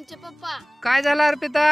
पवनचे पप्पा. काय झालं अर्पिता?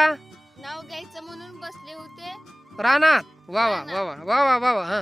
नाव घ्यायचं म्हणून बसले होते. रानात? वा वा वा वा वा वा वा वा हा.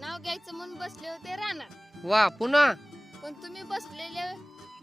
नाव घ्यायचं म्हणून बसले होते रानात. वा पुन्हा? पण तुम्ही बसलेले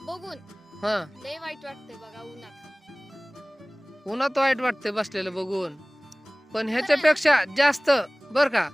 बघून हा. लय वाईट वाटतंय बघा उन्हात. उन्हात वाईट वाटते बसलेलं बघून. पण ह्याच्यापेक्षा जास्त बर का?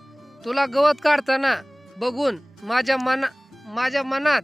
तुला गवत काढताना बघून माझ्या मना माझ्या मनात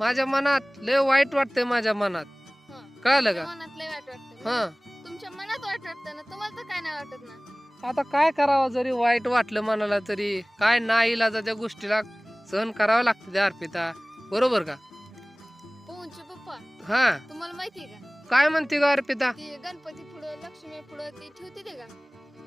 माझ्या मनात लय वाईट वाटते माझ्या मनात. कळलं का? मनात लय वाईट वाटतं हा. तुमच्या मनात वाईट वाटतं ना तुम्हाला तर काय नाही वाटत ना? आता काय करावं जरी वाईट वाटलं मनाला तरी काय नाही इलाजा त्या गोष्टीला सहन करावं लागतं त्या अर्पिता. बरोबर का? पप्पा हा. तुम्हाला माहिती आहे का? काय म्हणते का अर्पिता? ती गणपती पुढं लक्ष्मी पुढं ती ठेवते ते का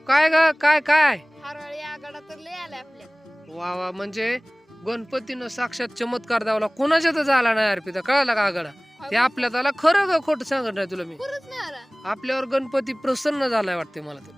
काय ग? काय काय? हारवाळी आगाडा तर लय आलाय आपल्या. वा वा. म्हणजे गणपतीनं साक्षात चमत्कार दावला. कोणाच्या तर झाला नाही अर्पिता. कळाला का आगाडा? ते आपल्या त्याला खरं का खोटं सांगत नाही तुला मी? खरंच नाही आला. आपल्यावर गणपती प्रसन्न झालाय वाटते मला तर.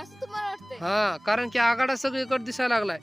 असं तुम्हाला वाटतंय? हा कारण की आगाडा सगळीकडे दिसायला लागलाय.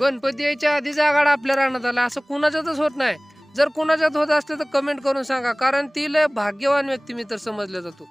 गणपती यायच्या आधीच आगाडा आपल्या राहण्यात आला. असं कुणाच्यातच होत नाही. जर कुणाच्यात होत असलं तर कमेंट करून सांगा कारण ती लय भाग्यवान व्यक्ती मी तर समजल्या जातो.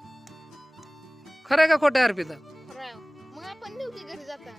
खरंय का खोटं आहे अर्पिता? खरं आहे. मग आपण नेऊ की घरी जाता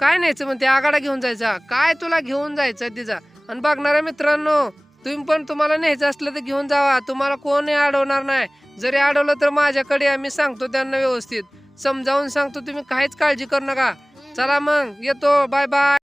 काय न्यायचं म्हणते आगाडा घेऊन जायचा. काय तुला घेऊन जायचं तिचा? आणि बघणाऱ्या मित्रांनो तुम्ही पण तुम्हाला न्यायचं असलं तर घेऊन जावा. तुम्हाला कोणी अडवणार नाही. जरी अडवलं तर माझ्याकडे आम्ही सांगतो त्यांना व्यवस्थित. समजावून सांगतो तुम्ही काहीच काळजी करू नका. चला मग. येतो. Bye bye.